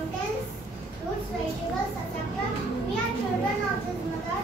mountains, fruits, vegetables, etc. We are children of this mother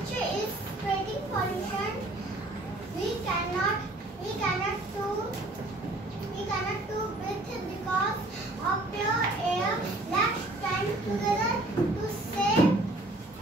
which is spreading pollution. We cannot we cannot do we cannot do breathe because of pure air. Let's stand together to save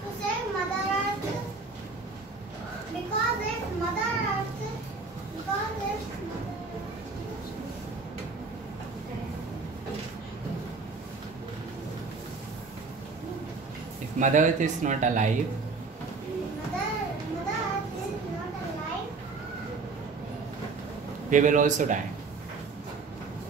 to save Mother Earth. Because if Mother Earth because if If Mother Earth is not alive, Mother Mother Earth is not alive, we will also die.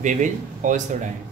We will also die.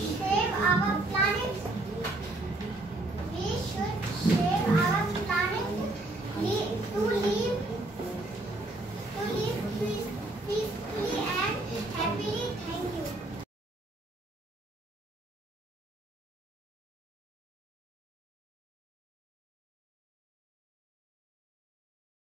shape our planet.